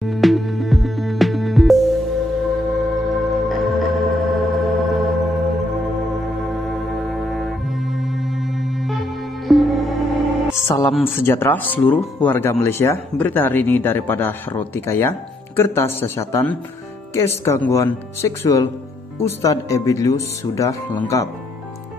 Salam sejahtera seluruh warga Malaysia. Berita hari ini daripada Roti Kaya, Kertas Kesehatan, Kes Gangguan Seksual, Ustadz Ebidlius sudah lengkap.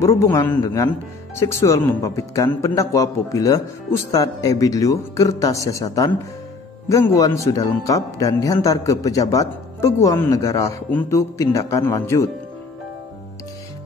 Berhubungan dengan seksual membabitkan pendakwa populer Ustadz Ebidliu Kertas Kesehatan, gangguan sudah lengkap dan dihantar ke pejabat peguam negara untuk tindakan lanjut.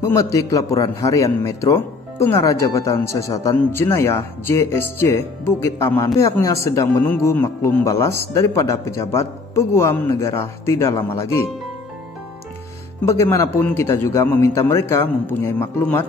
Memetik laporan harian Metro, Pengarah Jabatan Kesehatan Jenayah JSJ Bukit Aman pihaknya sedang menunggu maklum balas daripada pejabat peguam negara tidak lama lagi. Bagaimanapun kita juga meminta mereka mempunyai maklumat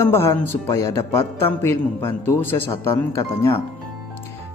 tambahan supaya dapat tampil membantu kesehatan katanya.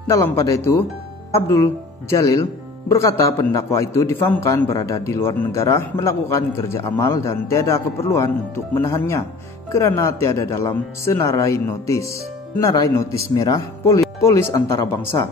Dalam pada itu, Abdul Jalil berkata pendakwa itu difahamkan berada di luar negara melakukan kerja amal dan tiada keperluan untuk menahannya karena tiada dalam senarai notis. Senarai notis merah polis, polis antara bangsa.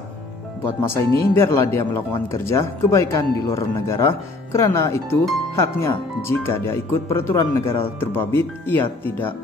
Buat masa ini biarlah dia melakukan kerja kebaikan di luar negara karena itu haknya. Jika dia ikut peraturan negara terbabit, ia tidak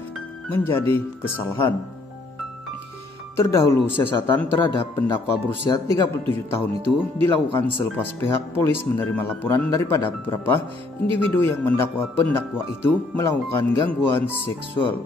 menjadi kesalahan. Terdahulu siasatan terhadap pendakwa berusia 37 tahun itu dilakukan selepas pihak polis menerima laporan daripada beberapa individu yang mendakwa pendakwa itu melakukan gangguan seksual.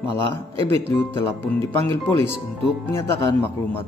Malah, Ebet Liu telah pun dipanggil polis untuk menyatakan maklumat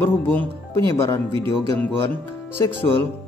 berhubung penyebaran video gangguan seksual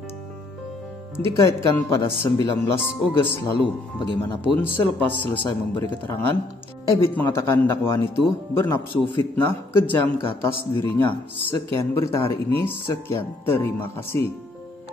dikaitkan pada 19 Agustus lalu. Bagaimanapun, selepas selesai memberi keterangan, Ebit mengatakan dakwaan itu bernafsu fitnah kejam ke atas dirinya. Sekian berita hari ini, sekian terima kasih.